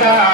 Yeah.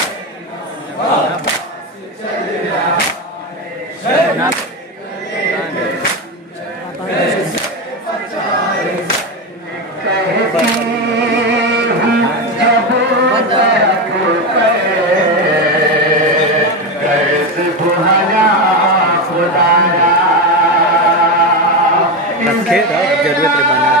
जरूरत रे बना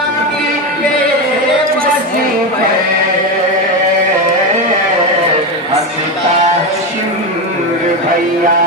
भैया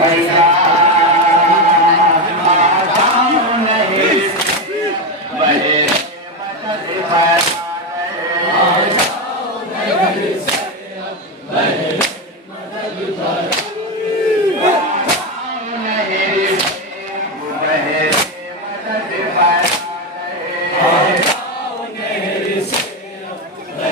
भैया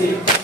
कुछ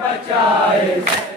बचाए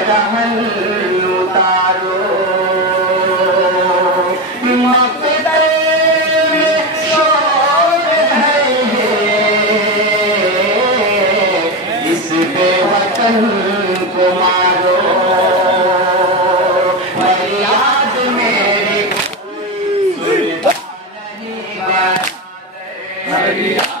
Hallelujah.